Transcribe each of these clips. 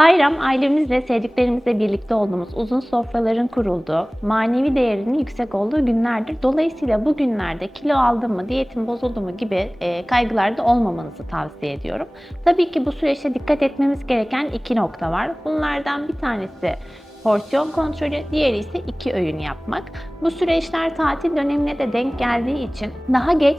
Bayram ailemizle, sevdiklerimizle birlikte olduğumuz, uzun sofraların kurulduğu, manevi değerinin yüksek olduğu günlerdir. Dolayısıyla bu günlerde kilo aldım mı, diyetim bozuldu mu gibi e, kaygılarda olmamanızı tavsiye ediyorum. Tabii ki bu süreçte dikkat etmemiz gereken iki nokta var. Bunlardan bir tanesi porsiyon kontrolü, diğeri ise iki öğün yapmak. Bu süreçler tatil dönemine de denk geldiği için daha geç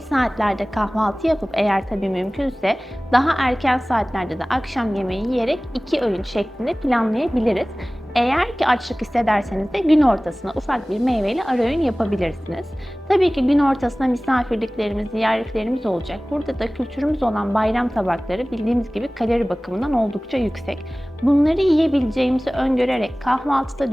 saatlerde kahvaltı yapıp eğer tabii mümkünse daha erken saatlerde de akşam yemeği yiyerek iki öğün şeklinde planlayabiliriz. Eğer ki açlık hissederseniz de gün ortasına ufak bir meyveyle ara öğün yapabilirsiniz. Tabii ki gün ortasına misafirliklerimiz, ziyaretlerimiz olacak. Burada da kültürümüz olan bayram tabakları bildiğimiz gibi kalori bakımından oldukça yüksek. Bunları yiyebileceğimizi öngörerek kahvaltıda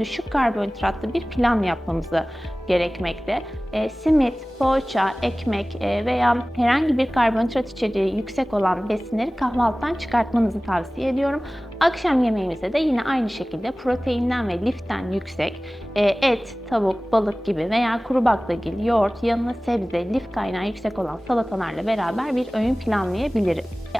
düşük karbonhidratlı bir plan yapmamızı gerekmekte. E, simit, poğaça, ekmek e, veya herhangi bir karbonhidrat içeriği yüksek olan besinleri kahvaltıdan çıkartmanızı tavsiye ediyorum. Akşam yemeğimizde de yine aynı şekilde proteinden ve liften yüksek e, et, tavuk, balık gibi veya kuru baklagil, yoğurt, yanına sebze, lif kaynağı yüksek olan salatalarla beraber bir öğün planlayabiliriz. E,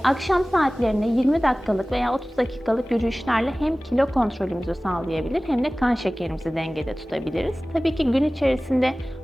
akşam saatlerinde 20 dakikalık veya 30 dakikalık yürüyüşlerle hem kilo kontrolümüzü sağlayabilir hem de kan şekerimizi dengede tutabiliriz. Tabii ki gün içerisinde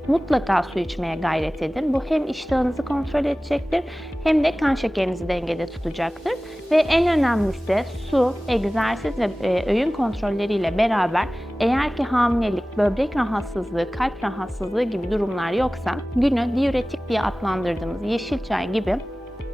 mutlaka su içmeye gayret edin. Bu hem iştahınızı kontrol edecektir hem de kan şekerinizi dengede tutacaktır. Ve en önemlisi su, egzersiz ve e, öğün kontrolleriyle beraber eğer ki hamilelik, böbrek rahatsızlığı, kalp rahatsızlığı gibi durumlar yoksa günü diüretik diye adlandırdığımız yeşil çay gibi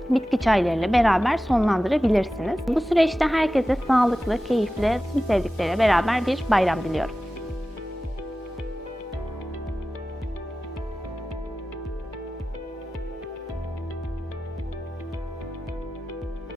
bitki çaylarıyla beraber sonlandırabilirsiniz. Bu süreçte herkese sağlıklı, keyifli, tüm sevdikleriyle beraber bir bayram diliyorum.